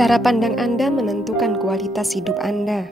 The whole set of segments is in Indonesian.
Cara pandang Anda menentukan kualitas hidup Anda.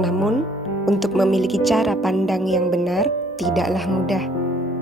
Namun, untuk memiliki cara pandang yang benar tidaklah mudah.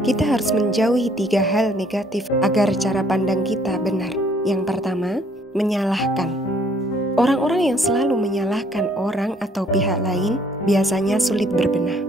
Kita harus menjauhi tiga hal negatif agar cara pandang kita benar. Yang pertama, menyalahkan. Orang-orang yang selalu menyalahkan orang atau pihak lain biasanya sulit berbenah.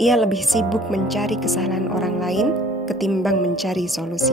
Ia lebih sibuk mencari kesalahan orang lain ketimbang mencari solusi.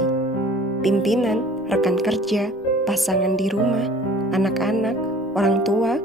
Pimpinan, rekan kerja, pasangan di rumah, anak-anak, orang tua,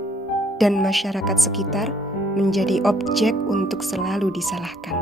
dan masyarakat sekitar menjadi objek untuk selalu disalahkan.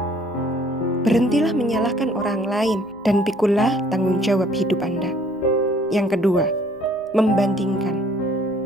Berhentilah menyalahkan orang lain dan pikulah tanggung jawab hidup Anda. Yang kedua, membandingkan.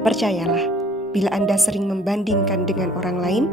Percayalah, bila Anda sering membandingkan dengan orang lain,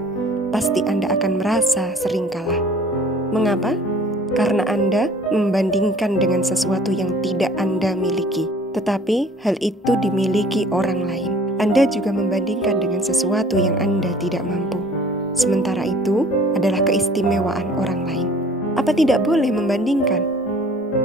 pasti Anda akan merasa sering kalah. Mengapa? Karena Anda membandingkan dengan sesuatu yang tidak Anda miliki tetapi hal itu dimiliki orang lain. Anda juga membandingkan dengan sesuatu yang Anda tidak mampu. Sementara itu adalah keistimewaan orang lain. Apa tidak boleh membandingkan?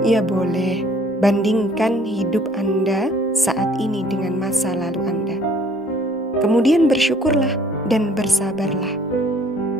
Ya boleh. Bandingkan hidup Anda saat ini dengan masa lalu Anda. Kemudian bersyukurlah dan bersabarlah.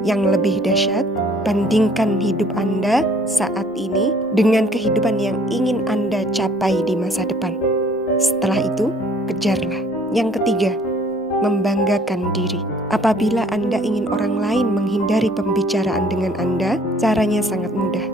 Yang lebih dahsyat, bandingkan hidup Anda saat ini dengan kehidupan yang ingin Anda capai di masa depan. Setelah itu, kejarlah. Yang ketiga, membanggakan diri. Apabila Anda ingin orang lain menghindari pembicaraan dengan Anda, caranya sangat mudah.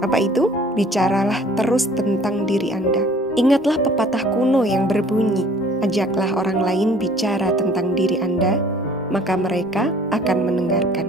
Apa itu? Bicaralah terus tentang diri Anda. Ingatlah pepatah kuno yang berbunyi, ajaklah orang lain bicara tentang diri Anda, maka mereka akan mendengarkan.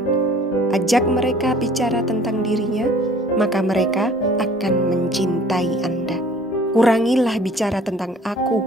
Ajak mereka bicara tentang dirinya, maka mereka akan mencintai Anda. Kurangilah bicara tentang aku,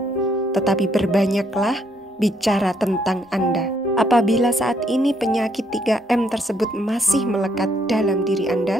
tetapi berbanyaklah bicara tentang Anda. Apabila saat ini penyakit 3M tersebut masih melekat dalam diri Anda,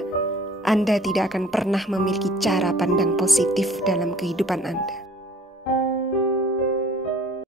Anda tidak akan pernah memiliki cara pandang positif dalam kehidupan Anda.